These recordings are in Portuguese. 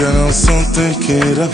Já não são tequeira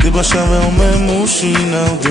Debochava é o mesmo chinão de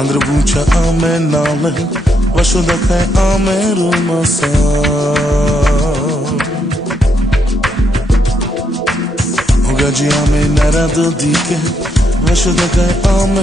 Andră bucea amenală V-aș uda că am rămasă O gagi amenara de dică V-aș uda că am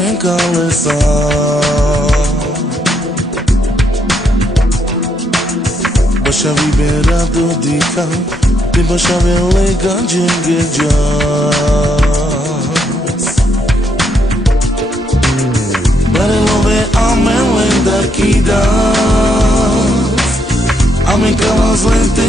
Boşa bir beraber dikan Bir boşa benle kancın geleceğiz Barelo ve amele daki dans Ame kalas lente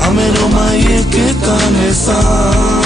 A Ame roma é que ketan esas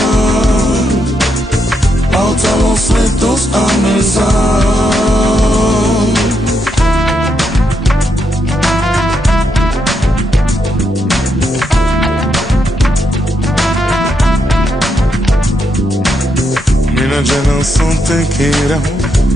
Já não sou tequeira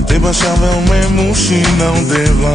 Debaixava o meu mochilão de lá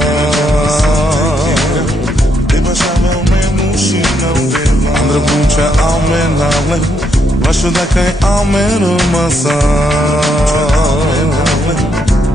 Debaixava o meu mochilão de lá André Puncha almenale Baixo da cai almeno maçã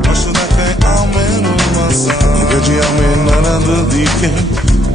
Baixo da cai almeno maçã Liga de almenara do dique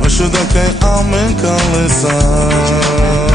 Baixo da cai almen caleçã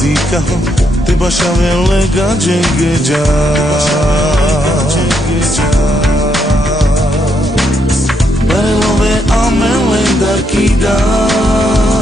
Dica Te baixava elegante Geja Barelove amen lendar kida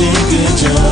그저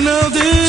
final de